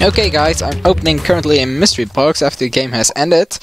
Okay guys, I'm opening currently a mystery box after the game has ended.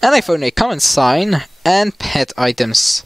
And I found a common sign and pet items.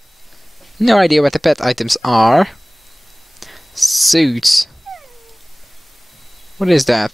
No idea what the pet items are. Suits. What is that?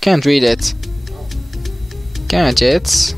Can't read it. Gadgets.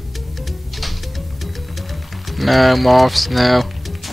No morphs, no.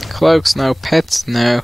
Cloaks, no. Pets, no.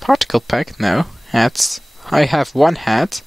Particle pack, no. Hats. I have one hat.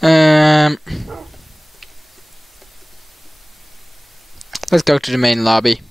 Um. Let's go to the main lobby.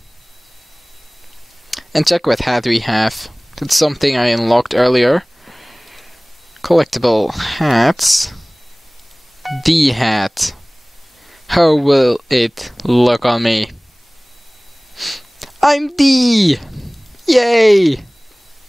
And check what hat we have. That's something I unlocked earlier. Collectible hats. The hat. How will it look on me? I'm D! Yay!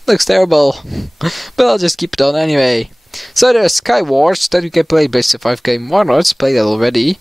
Looks terrible. but I'll just keep it on anyway. So there's Sky Wars that you can play based on 5 game warlords. Played that already.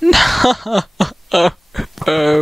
No.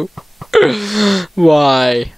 Why?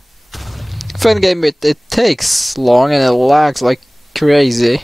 Fun game, it, it takes long and it lags like crazy.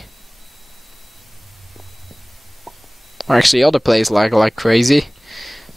Or actually, other plays lag like crazy.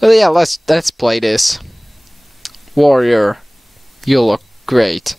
But yeah, let's let's play this. Warrior, you look great.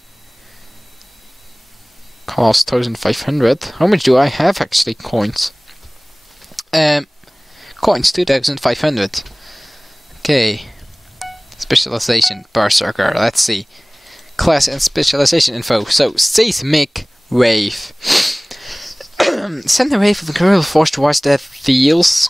Cost 1500. How much do I have actually? Coins. Um, coins 2500. Okay. Specialization Berserker. Let's see. Class and specialization info. So, Seismic Wave. Send a wave of the guerrilla force towards that deals.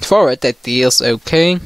Forward, that deals okay.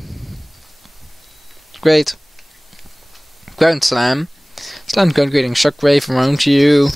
Great. Ground Slam. Slam ground creating shockwave around you.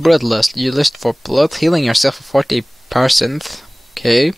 Bloodlust. You lust for blood, healing yourself for 40%. Okay.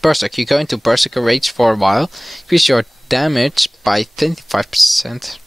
Berserk. You go into Berserker Rage for a while. Increase your damage by 25%.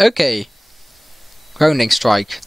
Okay. Grounding Strike.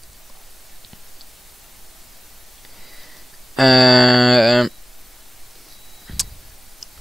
Um.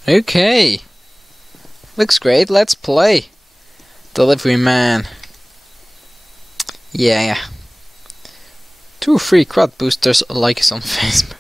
okay. Looks great. Let's play. Delivery Man. Yeah. Two free quad boosters. Like us on Facebook.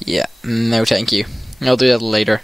Yeah, no thank you. I'll do that later.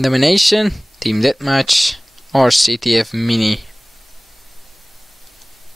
Domination, Team Deathmatch, or CTF Mini.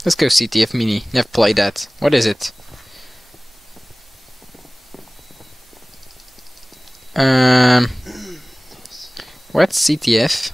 Let's go CTF Mini. Never played that. What is it? Um, what's CTF?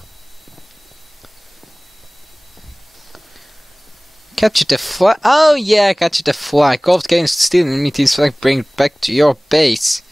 Capture the flag. Oh yeah, capture the flag. Golf games stealing enemy team's flag. Bring back to your base.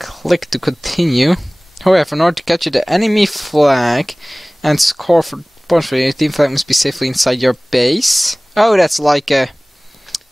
Click to continue. However, in order to capture the enemy flag and score for points for your team flag must be safely inside your base. Oh, that's like a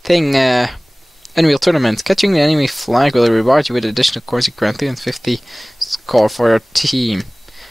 thing. Uh, Annual tournament. Catching the enemy flag will reward you with additional coins and grant 250 score for your team.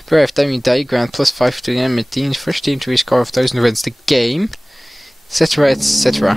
Per every time you die, grant plus 5 to the enemy team. First team to reach score of 1000 wins the game. Etc. etc.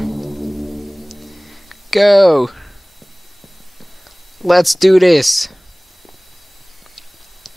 Go! Let's do this!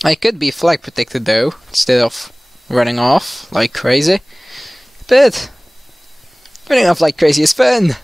I could be flag protected though, instead of running off like crazy. But running off like crazy is fun!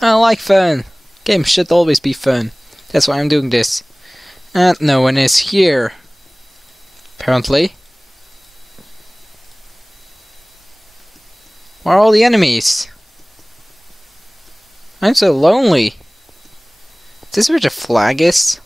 I like fun. Games should always be fun. That's why I'm doing this. And no one is here. Apparently. Where are all the enemies? I'm so lonely. Is this where the flag is?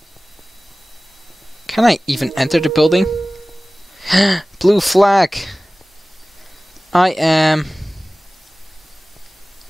Can I even enter the building? Blue flag! I am...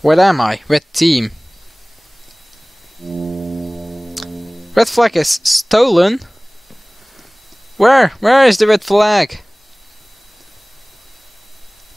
Where am I? Red team. Red flag is stolen? Where? Where is the red flag?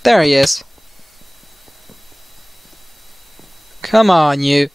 There he is. Come on, you.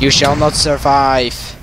You shall not survive.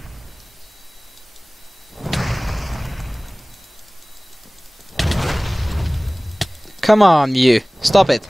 Come on, you. Stop it.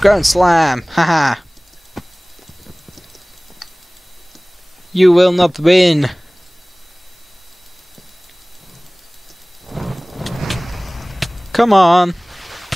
Ground slam. Haha. you will not win. Come on.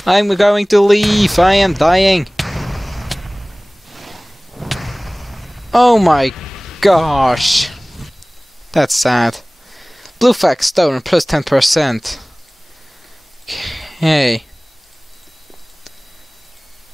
I'm going to leave. I am dying. Oh my gosh. That's sad. Blue flag stolen plus 10%. Okay.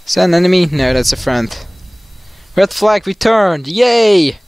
Is that an enemy? No, that's a friend. Red flag returned! Yay!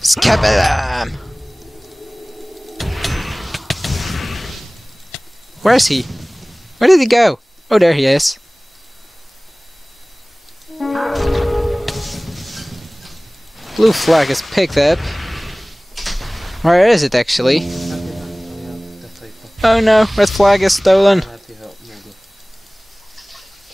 Scabalam! Where is he? Where did he go? Oh, there he is. Blue flag is picked up. Where is it actually? Oh no, red flag is stolen.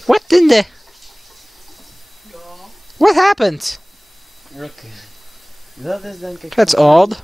What in the... What happened? That's odd.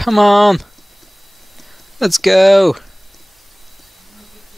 Come on. Let's go.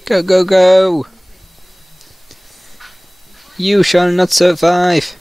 Go, go, go. You shall not survive.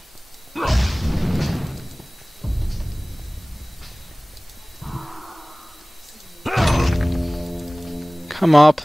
Come up.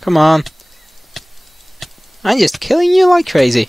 Come on. I'm just killing you like crazy.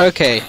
Okay.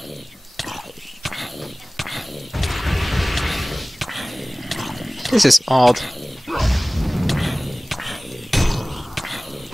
This is odd.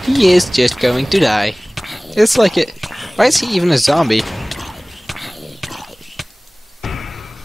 He is just going to die. It's like it. Why is he even a zombie?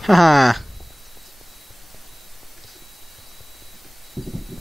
Haha.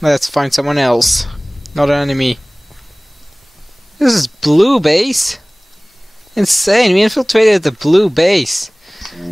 Let's find someone else. Not an enemy. This is blue base? Insane, we infiltrated the blue base.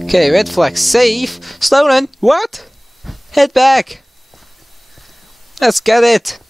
Okay, red flag safe. Stolen! What? Head back! Let's get it!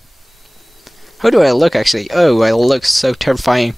How do I look actually? Oh, I look so terrifying.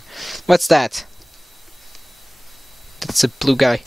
What's that? That's a blue guy.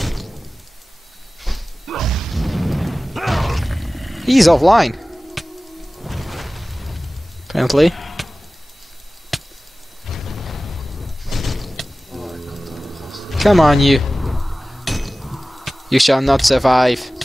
He's offline. Apparently. Come on, you. You shall not survive.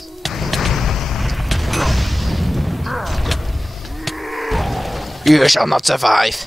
You shall not survive.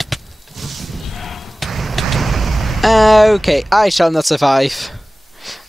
Okay, I shall not survive.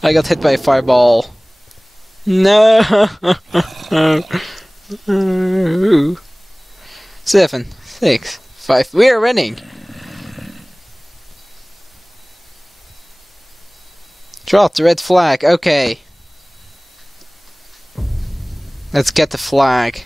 I got hit by a fireball. No. Seven, six, five. We are winning. Drop the red flag. Okay. Let's get the flag.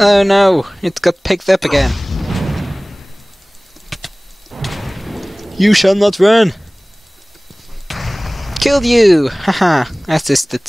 Oh no, it got picked up again. You shall not run. Killed you! Haha, assisted.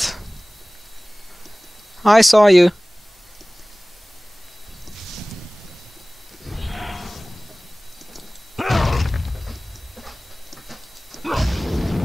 I saw you.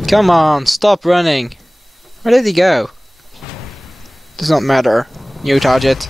Come on, stop running. Where did he go? Does not matter. New target.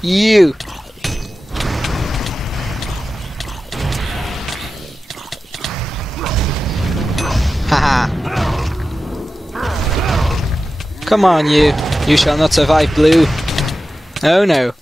You! Haha. Come on, you. You shall not survive, Blue. Oh no.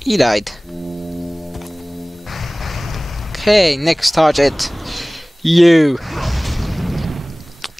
He died. Okay, next target. You.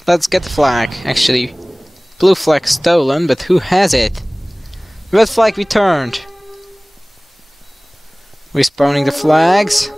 Let's get the flag. Actually, blue flag stolen, but who has it? Red flag returned. Respawning the flags.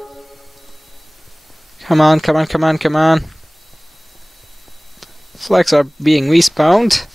Come on, come on, come on, come on. Flags are being respawned.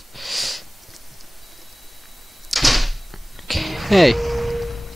Okay.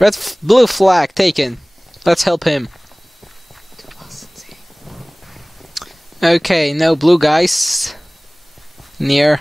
Red blue flag taken. Let's help him. Okay, no blue guys near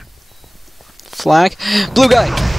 flag. Blue guy!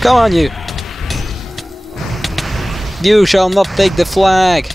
Come on, you! You shall not take the flag!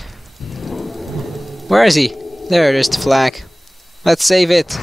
Where is he? There it is, the flag. Let's save it.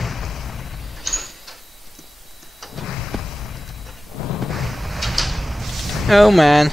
Oh man.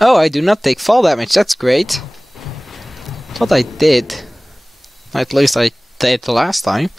Oh, I do not take fall damage. That's great. Thought I did. At least I did the last time.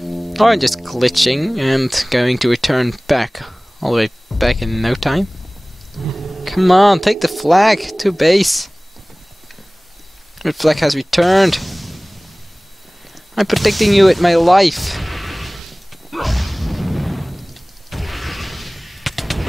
Or I'm just glitching and going to return back. All the way back in no time. Come on, take the flag to base. Red flag has returned. I'm protecting you with my life.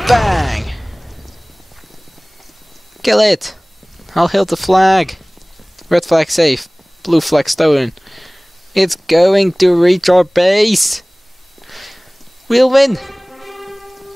Bang! Kill it! I'll heal the flag. Red flag safe. Blue flag stolen. It's going to reach our base! We'll win!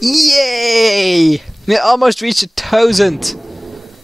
Yay! We almost reached a thousand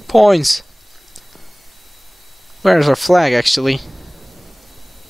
points. Where's our flag actually?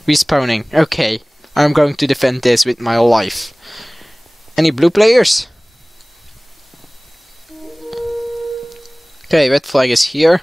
Respawning. Okay. I'm going to defend this with my life. Any blue players? Okay, red flag is here.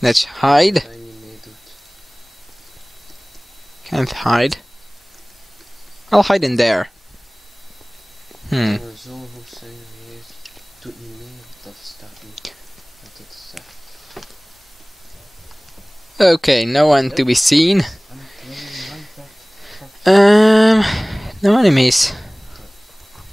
Let's hide. Can't hide. I'll hide in there. Hmm. Okay, no one to be seen. Um, no enemies.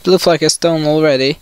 Blue flag is stone already.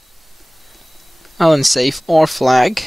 I'll safe or flag.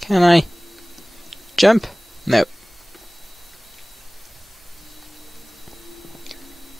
Can I jump? No.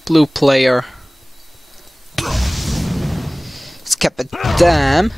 Blue player. Skip a damn.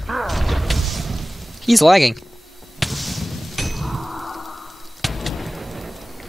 He's lagging.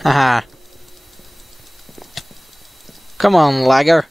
Haha. Come on, lagger.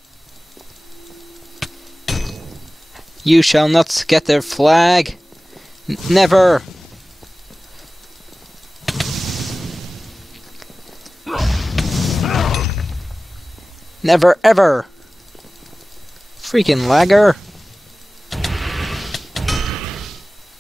You shall not get their flag. N never. Never ever. Freaking lagger.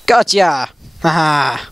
Gotcha! Haha.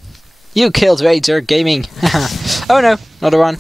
you killed Rager Gaming. oh no, another one.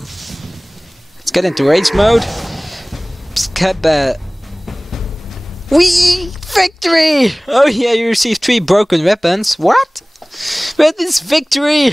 Let's get into rage mode. Skabba. We victory! Oh yeah, you received three broken weapons. What? But this victory!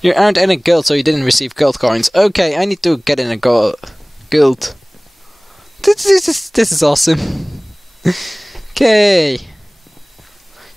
You aren't in a guild, so you didn't receive gold coins. Okay, I need to get in a guild. This, this is this is awesome. okay.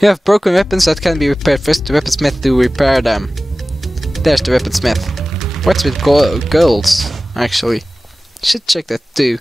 You have broken weapons that can be repaired. First, the weaponsmith to repair them. There's the weaponsmith. What's with girls? Actually, should check that too.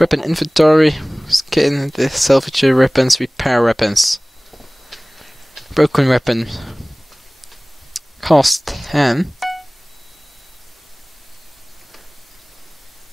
Weapon inventory, skin, the salvage weapons, repair weapons. Broken weapon. Cost 10.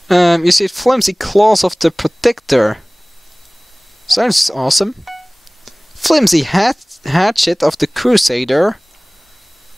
Um, you see flimsy claws of the protector. Sounds awesome. Flimsy hat hatchet of the crusader.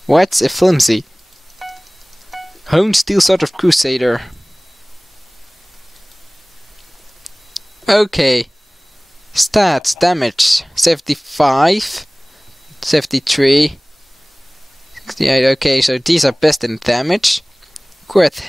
What's a flimsy? Honed steel sword of crusader. Okay. Stats, damage, 75, 73, 68, okay, so these are best in damage. Crit.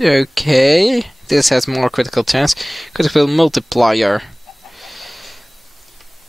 Okay, this has more critical chance. Critical multiplier.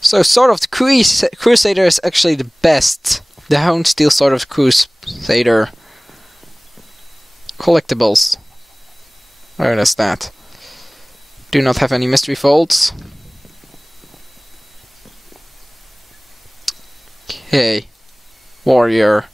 So Sword of Crusader is actually the best. The Honed Steel Sword of Crusader. Collectibles. Where is that? do not have any mystery folds. Okay. Warrior.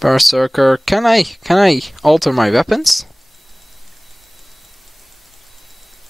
Berserker. Can I can I alter my weapons?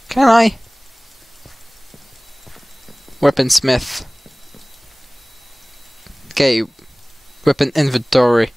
Can I? Weaponsmith. Okay. Weapon inventory.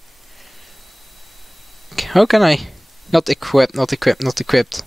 How can I? Not equipped, not equipped, not equipped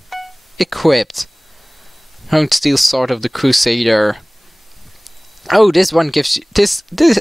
equipped. Honed steel sword of the Crusader. Oh, this one gives you this this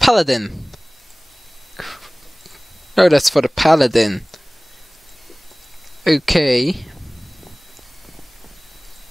paladin. Oh, that's for the paladin. Okay.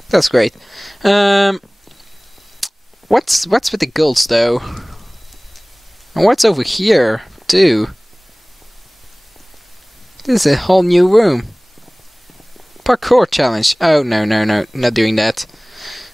That's great. Um, what's what's with the gulls though? And what's over here too? This is a whole new room. Parkour challenge. Oh, no, no, no. Not doing that.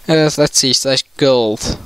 Uh, let's see, slash guild.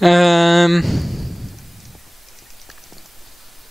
Um.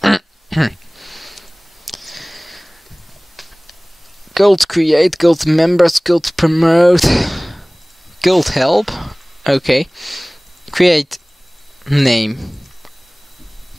guild create, guild members, guild promote, guild help. Okay. Create name.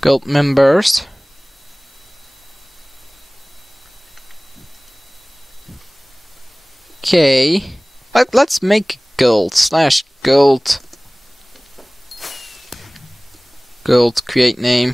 Guild members. Okay. Let, let's make guild slash guild guild create name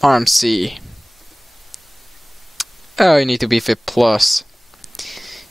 RMC oh you need to be fit plus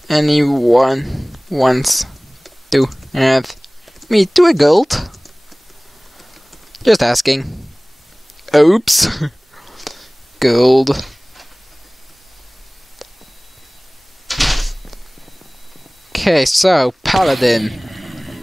anyone wants to add me to a guild just asking oops guild Okay, so Paladin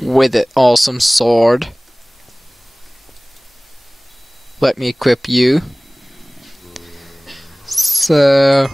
with an awesome sword. Let me equip you. So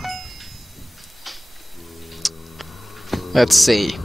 let's see.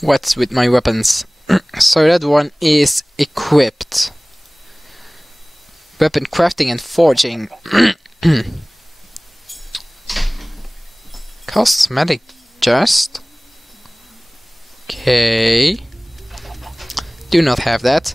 What's with my weapons? so that one is equipped. Weapon crafting and forging. Cosmetic just. Okay. Do not have that.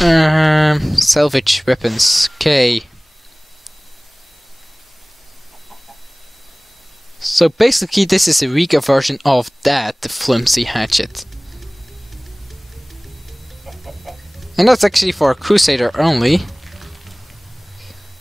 Um, salvage weapons. Okay. So basically this is a weaker version of that, the flimsy hatchet. And that's actually for a crusader only.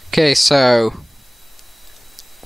Okay, so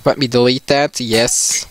let me delete that, yes.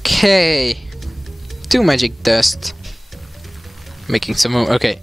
Okay. Two magic dust. Making some more, okay.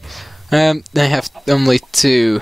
Um, I have only two.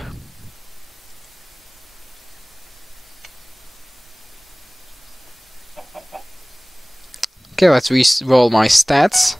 Okay, let's re-roll my stats.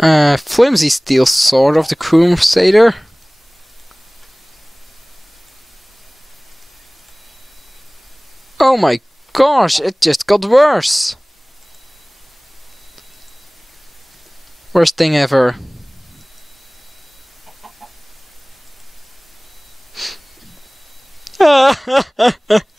Uh, flimsy steel sword of the Crusader. Oh my gosh, it just got worse. Worst thing ever.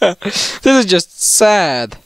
this is just sad.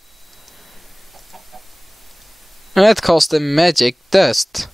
And that cost a magic dust.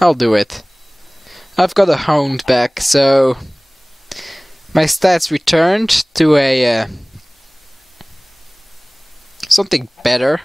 I'll do it. I've got a hound back, so my stats returned to a uh, something better.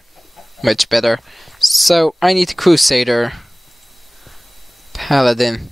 Much better. So I need Crusader. Paladin.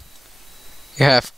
You have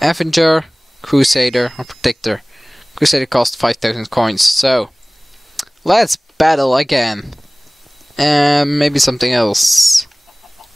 Avenger, Crusader, or Protector. Crusader cost 5000 coins. So let's battle again. And maybe something else.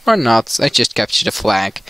Or not. I just captured a flag.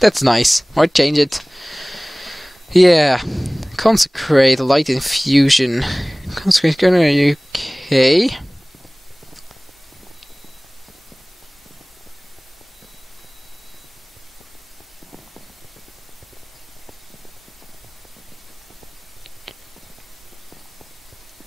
That's nice. Or change it. Yeah. Consecrate light infusion. Consecrate gunner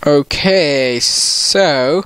Okay, so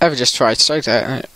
I've just tried to start that.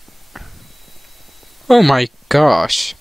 Oh my gosh.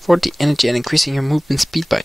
40 energy and increasing your movement speed by.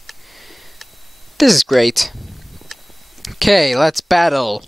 This is great. Okay, let's battle.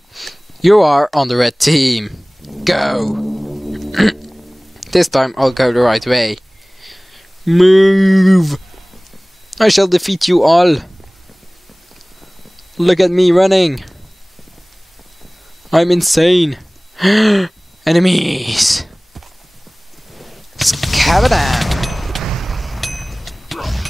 You are on the red team. Go. this time I'll go the right way. Move. I shall defeat you all. Look at me running. I'm insane. Enemies. Them.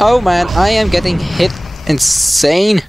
Oh man, I am getting hit insane.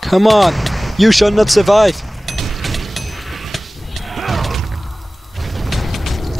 Come on, you shall not survive.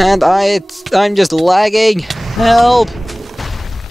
And I, I'm just lagging. Help!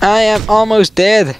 I am almost dead.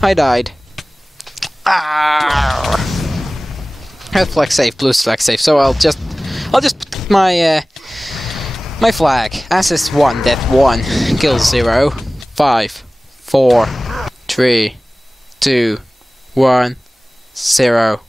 I died. Ah. Red flag safe, blue flag safe. So I'll just, I'll just put my uh, my flag. Assist one, death one, kill zero. Five, four, three, two, one, zero.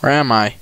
Where am I?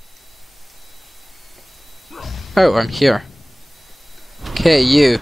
Oh, I'm here. Okay, you.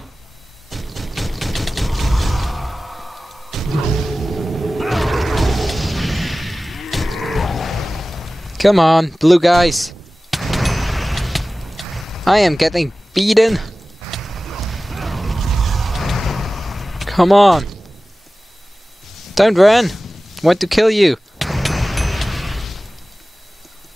Come on, blue guys. I am getting beaten. Come on. Don't run. Want to kill you.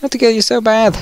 Want to kill you so bad.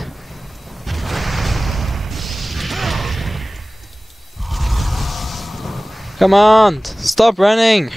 Come on, stop running.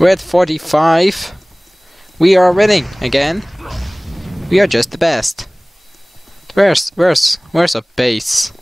We're at 45. We are winning again. We are just the best. Where's where's where's a base?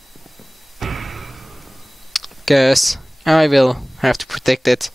Guess I will have to protect it.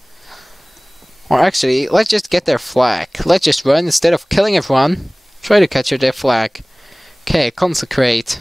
Or actually, let's just get their flag. Let's just run instead of killing everyone. Try to capture their flag. Okay, consecrate.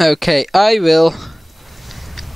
Okay, I will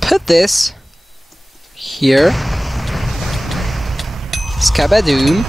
put this here. Scabadoom.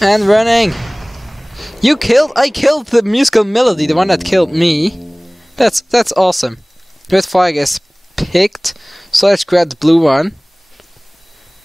And running. You killed I killed the musical melody, the one that killed me. That's that's awesome. Red flag is picked. So let's grab the blue one.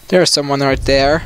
There's someone right there.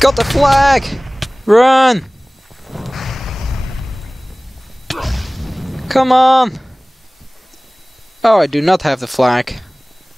Got the flag! Run! Come on! Oh, I do not have the flag.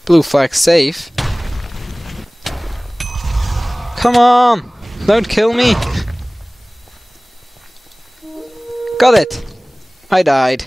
Blue flag safe. Come on! Don't kill me! Got it! I died.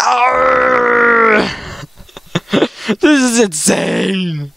this is insane!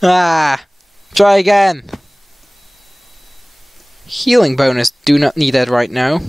Ah! Try again! Healing bonus, do not need that right now.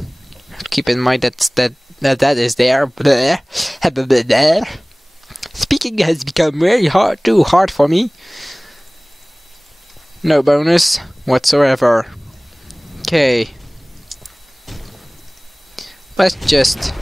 Keep in mind that's, that, that that is there. Speaking has become very hard, too hard for me. No bonus whatsoever. Okay. Let's just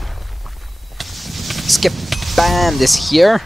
skip bam this here.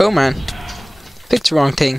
Oh man, picked the wrong thing.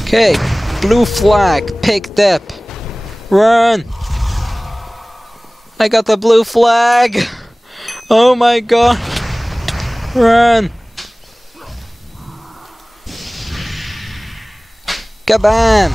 Okay, blue flag picked up. Run! I got the blue flag! Oh my god! Run! Kabam!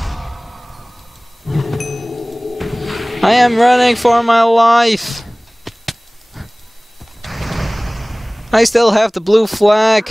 I am running for my life! I still have the blue flag.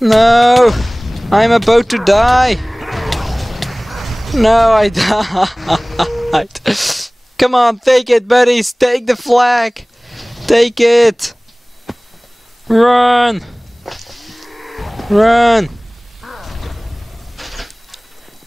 No! I'm about to die! No, I died! Come on, take it, buddies! Take the flag! Take it! Run! Run!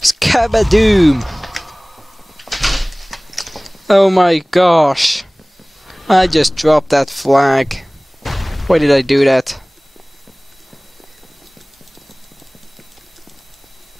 Scabadoom! Oh my gosh! I just dropped that flag. Why did I do that?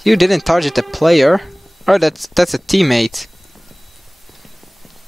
You didn't target the player. Oh, that's that's a teammate.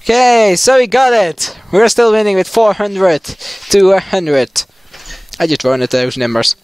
Okay, so we got it. We're still winning with 400 to 100. I just wanted those numbers.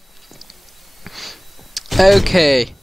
Okay.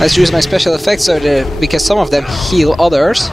Let's use my special effects so the, because some of them heal others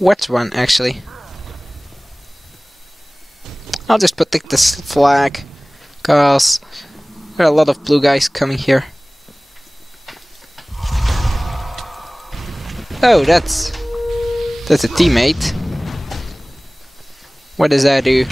wet one actually. I'll just protect this flag, cause there are a lot of blue guys coming here. Oh, that's that's a teammate. What does that do?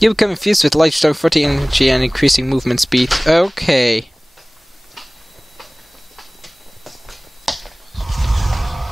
You become infused with light stone 40 energy and increasing movement speed. Okay.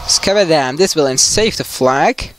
Scabadam, this will save the flag,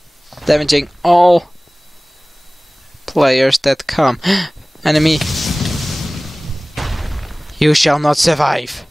damaging all players that come. Enemy. You shall not survive.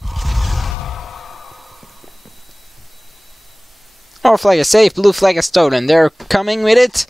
Our flag is safe, blue flag is stolen. They're coming with it.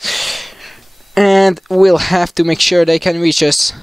And we'll have to make sure they can reach us.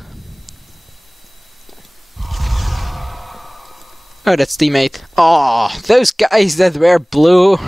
Oh, that's teammate. Oh, those guys that wear blue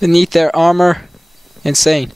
beneath their armor. Insane.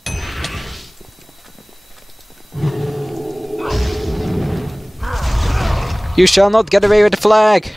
You shall not get away with the flag.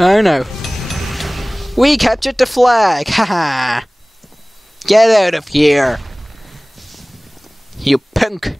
Oh no. We captured the flag! Haha! Get out of here! You punk!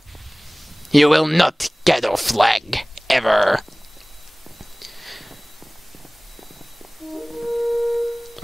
You will not get our flag, ever!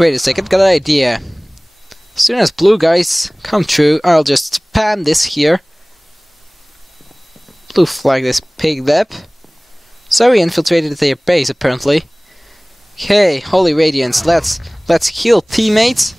Wait a second, got an idea. As soon as blue guys come through, I'll just spam this here. Blue flag this pig up. So we infiltrated their base apparently. Okay, Holy Radiance, let's let's heal teammates.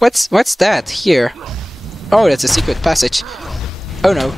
What's what's that here? Oh, that's a secret passage. Oh no.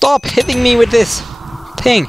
Stop hitting me with this thing!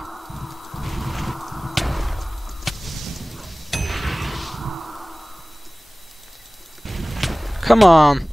Come on.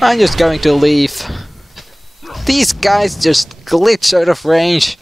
I'm just going to leave. These guys just glitch out of range.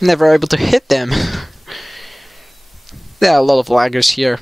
Never able to hit them. there are a lot of laggers here.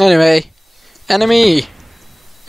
Anyway, enemy!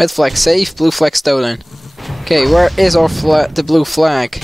Red flag safe, blue flag stolen. Okay, where is our flag, the blue flag?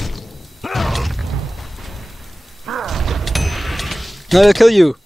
No, I'll kill you!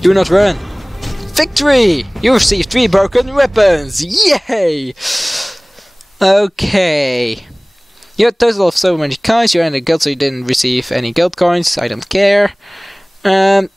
Do not run! Victory! You received three broken weapons! Yay! Okay. You had a total of so many coins, you ended guild so you didn't receive any guild coins, I don't care. Um,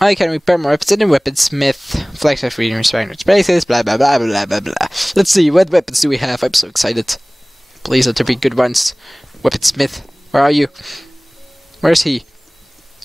I can repair more weapons in a weaponsmith. Flex have freedom respect spaces, blah blah blah blah blah blah. Let's see, what weapons do we have? I'm so excited. Please let there be good ones. Weaponsmith, where are you? Where's he?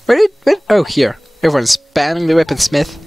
Where did where, oh here. Everyone's spamming the weaponsmith.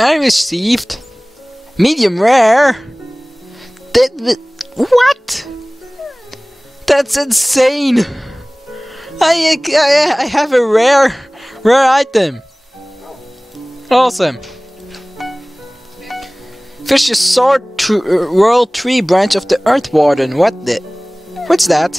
I received medium rare. That what? That's insane. I, I, I have a rare, rare item. Awesome. Fish's Sword tr uh, World Tree branch of the Earth Warden. What the? What's that?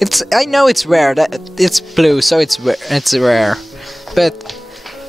It's. I know it's rare. That it's blue, so it's it's rare. But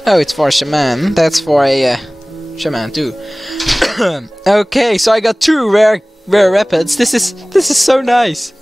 oh, it's for shaman. That's for a uh, shaman too. okay, so I got two rare rare weapons. This is this is so nice.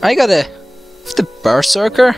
I got a the Berserker?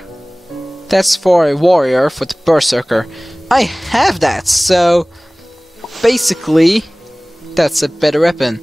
That's for a warrior, for the Berserker. I have that, so basically that's a better weapon.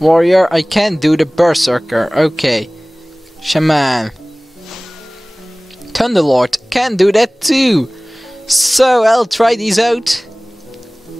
Warrior, I can do the Berserker. Okay. Shaman. Thunderlord can do that too. So I'll try these out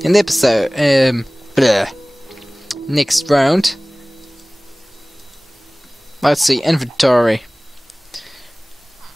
in the episode. Um, bleh. Next round. Let's see, inventory.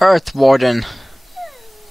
Earth Warden.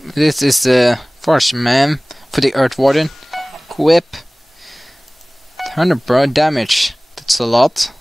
This is the first man for the Earth Warden. Equip. 100 broad damage. That's a lot.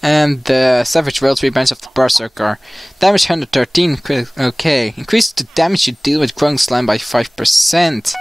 And the Savage World Revenge of the Berserker. Damage 113. Okay. Increase the damage you deal with Growing Slime by 5%.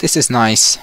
This is nice.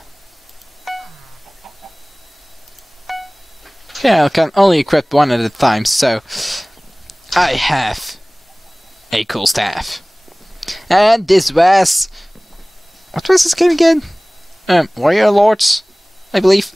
Yeah, I can only equip one at a time, so I have a cool staff. And this was... What was this game again? Um, Warrior Lords, I believe.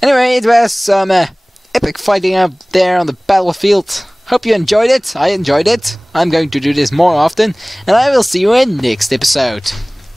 Anyway, it was some uh, epic fighting out there on the battlefield. Hope you enjoyed it. I enjoyed it. I'm going to do this more often. And I will see you in next episode.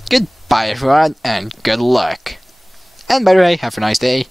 Goodbye everyone, and good luck. And by the way, have a nice day.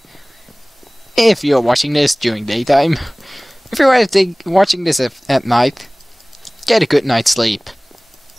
If you're watching this during daytime. If you're watching this at night, Get a good night's sleep.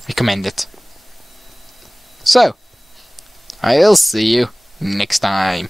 Recommend it. So, I'll see you next time.